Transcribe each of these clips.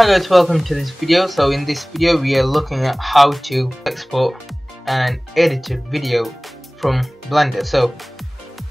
Hi guys, welcome to this video. So in this video we are looking at how to export an edited video from Blender. So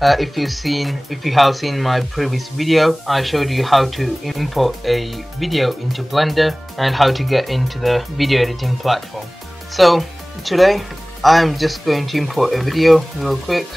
uh, if you've seen, if you have seen my previous video, I showed you how to import a video into Blender and how to get into the video editing platform. So today I'm just going to import a video real quick.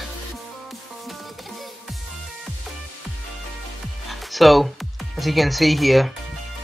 So as you can see here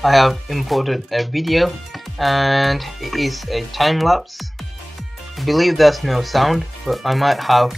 I have imported a video and it is a time-lapse I believe there's no sound but I might have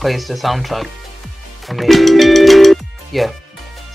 placed a soundtrack. I mean yeah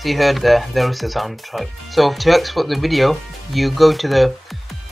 see you heard there there is a soundtrack. So to export the video you go to the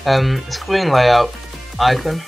um, screen layout icon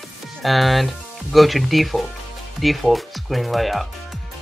and go to default default screen layout.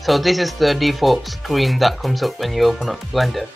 So this is the default screen that comes up when you open up blender.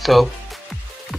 So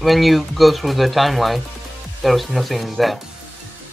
when you go through the timeline there is nothing in there.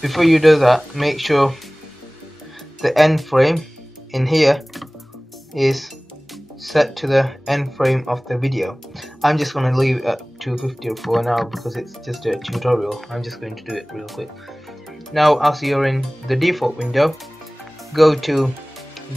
Before you do that make sure the end frame in here is set to the end frame of the video. I'm just gonna leave it at 250 for now because it's just a tutorial. I'm just going to do it real quick. Now as you're in the default window. Go to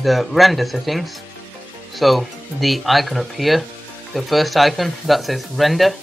the render settings. So the icon up here the first icon that says render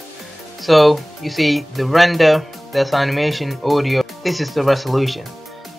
so you see the render there's animation audio this is the resolution.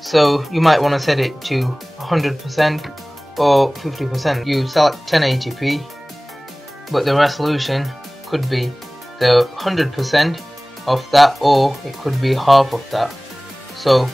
So you might want to set it to 100% or 50% you select 1080p but the resolution could be the 100% of that or it could be half of that. So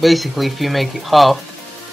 basically if you make it half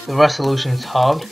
the resolution is halved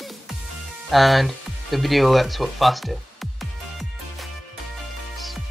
and the video will export faster.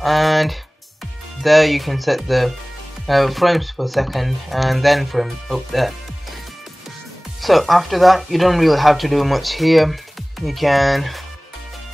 And there you can set the uh, frames per second and then from up there. So after that you don't really have to do much here. You can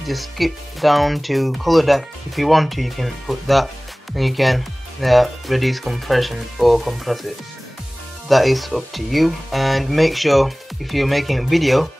just skip down to color depth. If you want to you can put that and you can uh, reduce compression or compress it. That is up to you. And make sure if you're making a video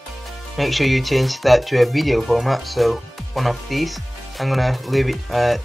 make sure you change that to a video format. So one of these. I'm gonna leave it at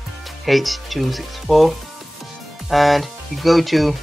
H264 and you go to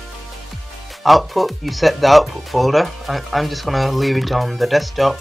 output you set the output folder. I, I'm just gonna leave it on the desktop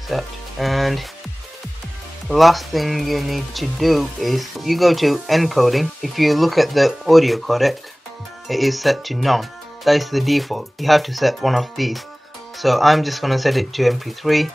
set and the last thing you need to do is you go to encoding. If you look at the audio codec it is set to none. That is the default. You have to set one of these. So I'm just gonna set it to mp3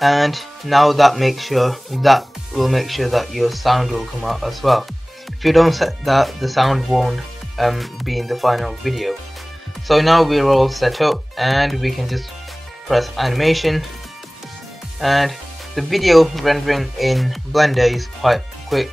and now that makes sure that will make sure that your sound will come out as well if you don't set that the sound won't um, be in the final video. So now we're all set up and we can just press animation. And the video rendering in blender is quite quick.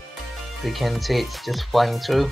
You can see it's just flying through.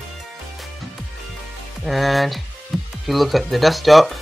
And if you look at the desktop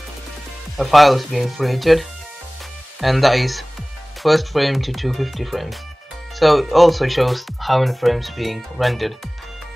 a file is being created and that is first frame to 250 frames. So it also shows how many frames being rendered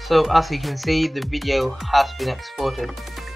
so as you can see the video has been exported.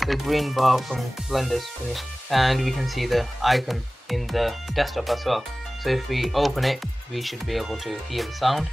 The green bar from blender is finished and we can see the icon in the desktop as well. So if we open it we should be able to hear the sound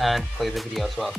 and play the video as well.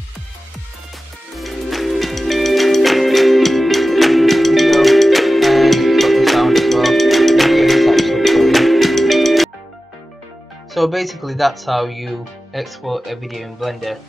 So basically that's how you export a video in Blender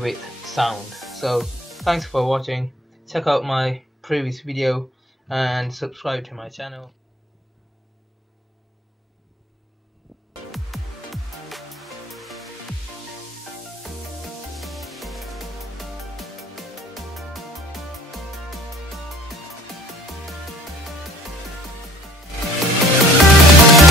with sound. So thanks for watching. Check out my previous video and subscribe to my channel.